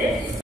¿Sí?